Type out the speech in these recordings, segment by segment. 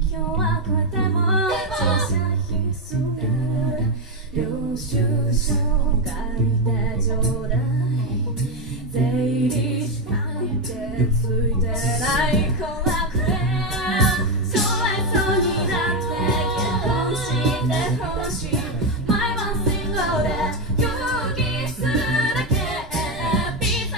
今日は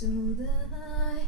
to the high,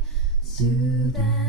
to the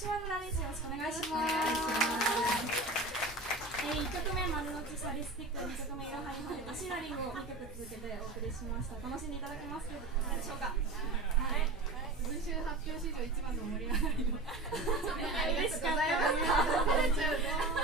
ただきます。ブシワンナです。よろしくお願いします。えー、1曲目、丸の内サリスティック、2曲目、色はりはれたシナリングを2曲続けてお送りしました。楽しんでいただけますでしょうか。はい。文集発表史上一番の盛り上がりを嬉 しかったよね。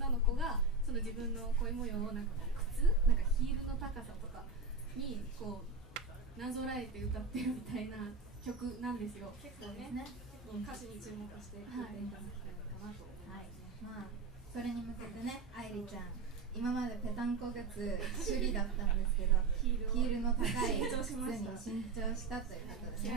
女の子がその自分の恋模様をなんか靴なんかヒールの高さとかにこうなぞらえて歌ってるみたいな曲なんですよ。結構ね、歌詞に注目して聴いていただきたいかなと思います。はい、まあそれに向けてね、愛理ちゃん。今までペタンコ靴主義だったんですけどヒールの高い 靴に新調したということで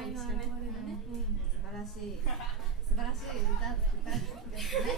ね。うん。素晴らしい素晴らしい歌歌ですね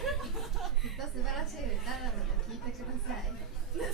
きっと素晴らしい歌なので聞いてくださいは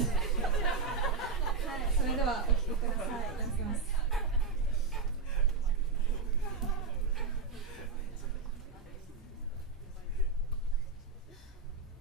い、それではお聴きください。いただきます。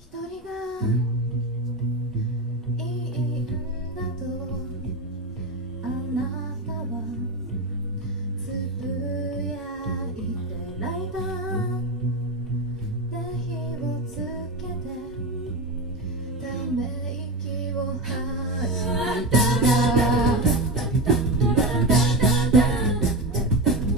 一人が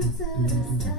closer to the sky.